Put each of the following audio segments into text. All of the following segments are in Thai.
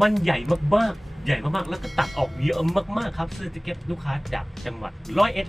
มันใหญ่มากๆ ใหญ่มากๆ แล้วก็ตัดออกเยอะมากๆ ครับเสื้อแจ็คเก็ตลูกค้าจากจังหวัดร้อยเอ็ด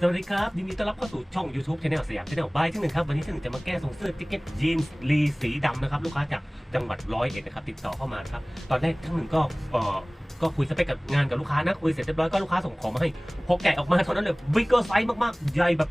สวัสดีครับยินดีต้อนรับเข้าสู่ช่อง YouTube Channel สยามชาแนลบายที่หนึ่งครับ วันนี้ที่หนึ่งจะมาแก้ส่งเสื้อแจ็คเก็ตยีนส์ลีสีดำนะครับ ลูกค้าจากจังหวัดร้อยเอ็ดนะครับ ติดต่อเข้ามาครับ ตอนแรกทั้งหนึ่งก็เอ่อก็คุยสเปคกับงานกับลูกค้านะ คุยเสร็จเรียบร้อยก็ลูกค้าส่งของมาให้ พอแกะออกมาเท่านั้นเลยบิ๊กเกอร์ไซส์มากๆ ใหญ่แบบ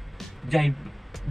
ใหญ่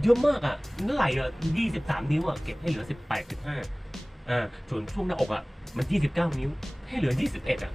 เยอะมากอะเท่าไหร่อะ23นิ้วอะเก็บให้เหลือ18 15 อ่าส่วนช่วงหน้าอกอะ มัน 29 นิ้ว ให้เหลือ 21 อะ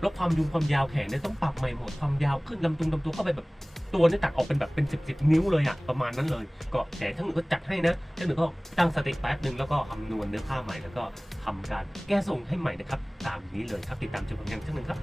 แล้วความยุงความยาวแขนเนี่ยต้องปรับใหม่หมดความยาวขึ้นลำตุงลำตัวเข้าไปแบบตัวเนี่ยตัดออกเป็นแบบเป็นสิบสิบนิ้วเลยอะประมาณนั้นเลย ก็แต่ทั้งหนึ่งก็จัดให้นะทั้งหนึ่งก็ตั้งสติแป๊บหนึ่งแล้วก็คำนวณเนื้อผ้าใหม่แล้วก็ทำการแก้ทรงให้ใหม่นะครับ ตามนี้เลยครับติดตามชมผลงานทั้งหนึ่งครับ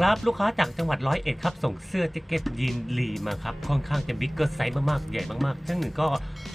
ครับลูกค้าจากจังหวัดร้อยเอ็ดครับส่งเสื้อแจ็คเก็ตยีนลีมาครับค่อนข้างจะบิ๊กเกอร์ไซส์มากๆใหญ่มากๆทั้งหนึ่งก็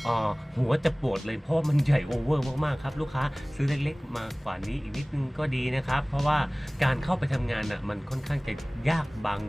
อ่อหัวจะปวดเลยเพราะมันใหญ่โอเวอร์มากๆครับลูกค้าซื้อเล็กๆมากว่านี้อีกนิดนึงก็ดีนะครับเพราะว่าการเข้าไปทำงานอะมันค่อนข้างจะยากบาง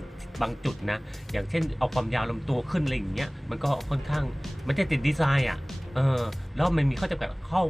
บางจุดนะอย่างเช่นเอาความยาวลำตัวขึ้นอะไรอย่างเงี้ยมันก็ค่อนข้างมันจะติดดีไซน์อะ เออแล้วมันมีข้อจำกัดเข้า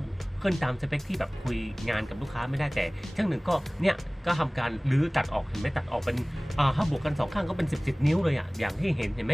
ขึ้นตามสเปคที่แบบคุยงานกับลูกค้าไม่ได้แต่ช่างหนึ่งก็เนี่ยก็ทำการรื้อตัดออกเห็นไหมตัดออกเป็นอ่าถ้าบวกกันสองข้างก็เป็น 10บสนิ้วเลยอะอย่างที่เห็นเห็นไหม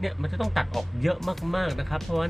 เนี่ยมันจะต้องตัดออกเยอะมากๆนะครับ เพราะว่า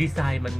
ดีไซน์มัน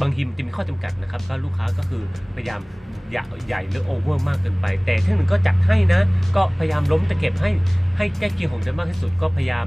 บางทีมันจะมีข้อจำกัดนะครับก็ลูกค้าก็คือพยายามใหญ่ใหญ่หรือโอเวอร์มากเกินไป แต่ที่หนึ่งก็จัดให้นะ ก็พยายามล้มตะเก็บให้ให้ใกล้เคียงของจะมากที่สุดก็พยายาม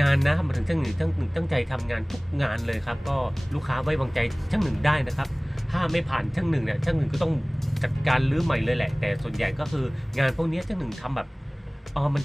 งานนะมาถึงช่างหนึ่งช่างหนึ่งตั้งใจทำงานทุกงานเลยครับ ก็ลูกค้าไว้วางใจช่างหนึ่งได้นะครับ ถ้าไม่ผ่านช่างหนึ่งเนี่ยช่างหนึ่งก็ต้องจัดการรื้อใหม่เลยแหละ แต่ส่วนใหญ่ก็คืองานพวกนี้ช่างหนึ่งทำแบบอ๋อมัน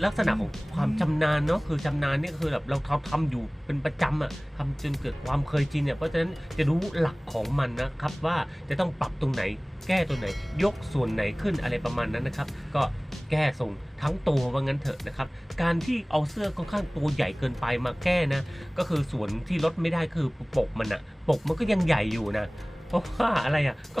ลักษณะของความชำนาญเนาะคือชำนาญเนี่ยคือแบบเราทำทำอยู่เป็นประจำอะทำจนเกิดความเคยชินเนี่ยเพราะฉะนั้นจะรู้หลักของมันนะครับว่าจะต้องปรับตรงไหน แก้ตรงไหน ยกส่วนไหนขึ้นอะไรประมาณนั้นนะครับ ก็ แก้ทรงทั้งตัวว่างั้นเถอะนะครับ การที่เอาเสื้อค่อนข้างตัวใหญ่เกินไปมาแก้นะ ก็คือส่วนที่ลดไม่ได้คือปกมันอะปกมันก็ยังใหญ่อยู่นะ เพราะว่าอะไรอะก็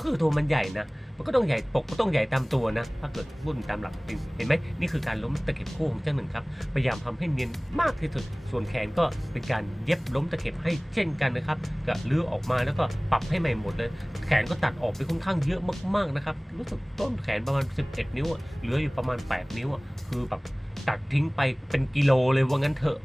คือตัวมันใหญ่นะมันก็ต้องใหญ่ปกก็ต้องใหญ่ตามตัวนะ ถ้าเกิดบุ่นตามหลักจริงเห็นไหมนี่คือการล้มตะเข็บคู่ของเจ้าหนึ่งครับพยายามทำให้เนียนมากที่สุด ส่วนแขนก็เป็นการเย็บล้มตะเข็บให้เช่นกันนะครับก็ลื้อออกมาแล้วก็ปรับให้ใหม่หมดเลย แขนก็ตัดออกไปค่อนข้างเยอะมากๆนะครับรู้สึกต้นแขนประมาณ 11 นิ้วอะเหลืออยู่ประมาณ 8 นิ้วอะคือแบบตัดทิ้งไปเป็นกิโลเลยว่างั้นเถอะ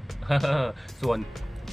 ส่วน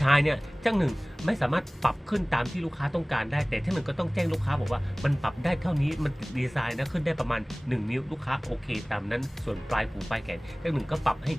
ชายเนี่ยจ้างหนึ่งไม่สามารถปรับขึ้นตามที่ลูกค้าต้องการได้ แต่ช่าหนึ่งก็ต้องแจ้งลูกค้าบอกว่ามันปรับได้เท่านี้มันติดดีไซน์นะขึ้นได้ประมาณ 1 นิ้วลูกค้าโอเค ตามนั้นส่วนปลายหูปลายแขนจ้างหนึ่งก็ปรับให้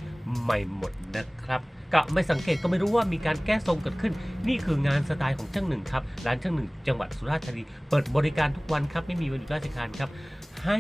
ใหม่หมดนะครับ ก็ไม่สังเกตก็ไม่รู้ว่ามีการแก้ทรงเกิดขึ้น นี่คืองานสไตล์ของช่างหนึ่งครับร้านช่างหนึ่งจังหวัดสุราษฎร์ธานีเปิดบริการทุกวันครับไม่มีวันหยุดราชการครับให้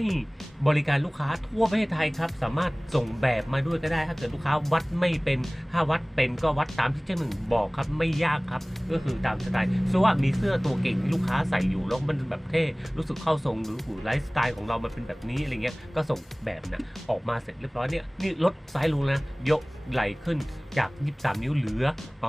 บริการลูกค้าทั่วประเทศไทยครับสามารถส่งแบบมาด้วยก็ได้ ถ้าเกิดลูกค้าวัดไม่เป็นถ้าวัดเป็นก็วัดตามที่เจ้าหนึ่งบอกครับไม่ยากครับ ก็คือตามสไตล์ส่วนว่ามีเสื้อตัวเก่งที่ลูกค้าใส่อยู่แล้วมันแบบเท่รู้สึกเข้าทรงหรือหูไลฟ์สไตล์ของเรามันเป็นแบบนี้อะไรเงี้ยก็ส่งแบบนะออกมาเสร็จเรียบร้อยเนี่ยนี่ลดไซส์ลงนะยกไหลขึ้น จาก 23 นิ้วเหลืออ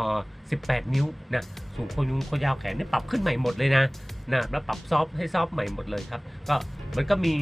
18 นิ้วนะสูงคนยุงคนยาวแขนนี่ปรับขึ้นใหม่หมดเลยนะนะแล้วปรับซอฟให้ซอฟใหม่หมดเลยครับ ก็มันก็มี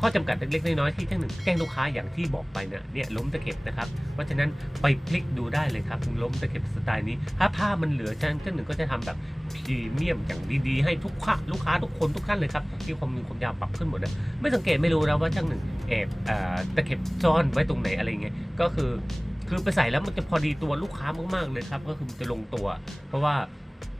ข้อจำกัดเล็กๆน้อยๆที่ท่านหนึ่งแจ้งลูกค้าอย่างที่บอกไปเนี่ยเนี่ยล้มตะเข็บนะครับ เพราะฉะนั้นไปคลิกดูได้เลยครับล้มตะเข็บสไตล์นี้ ถ้าผ้ามันเหลือท่านท่านหนึ่งก็จะทำแบบพรีเมียมอย่างดีๆ ให้ทุกค้าลูกค้าทุกคนทุกท่านเลยครับที่ความมีความยาวปรับขึ้นหมดนะไม่สังเกตไม่รู้นะว่าช่างหนึ่งแอบตะเข็บซ่อนไว้ตรงไหนอะไรเงี้ยก็คือ คือไปใส่แล้วมันจะพอดีตัวลูกค้ามากๆเลยครับ ก็คือมันจะลงตัว เพราะว่า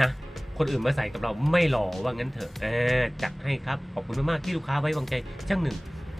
นะคนอื่นมาใส่กับเราไม่หล่อว่างั้นเถอะเออจัดให้ครับขอบคุณมากๆที่ลูกค้าไว้วางใจช่างหนึ่ง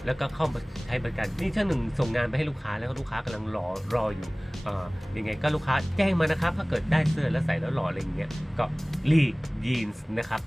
แล้วก็เข้ามาใช้บริการนี่ช่างหนึ่งส่งงานไปให้ลูกค้าแล้วลูกค้ากำลังรอรออยู่อ่อยังไงก็ลูกค้าแจ้งมานะครับ ถ้าเกิดได้เสื้อแล้วใส่แล้วหล่ออะไรอย่างเงี้ยก็รียีนส์นะครับ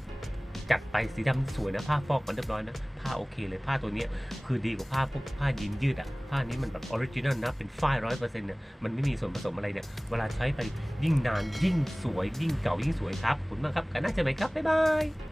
จัดไปสีดำสวยนะผ้าฟอกมันเรียบร้อยนะผ้าโอเคเลยผ้าตัวนี้คือดีกว่าผ้าพวกผ้ายีนยืดอะผ้านี้มันแบบออริจินัลนะเป็นฝ้ายร้อยเปอร์เซ็นต์เนี่ยมันไม่มีส่วนผสมอะไรเนี่ยเวลาใช้ไปยิ่งนานยิ่งสวย ยิ่งเก่ายิ่งสวยครับขอบคุณมากครับกันน่าจะไหมครับบ๊ายบาย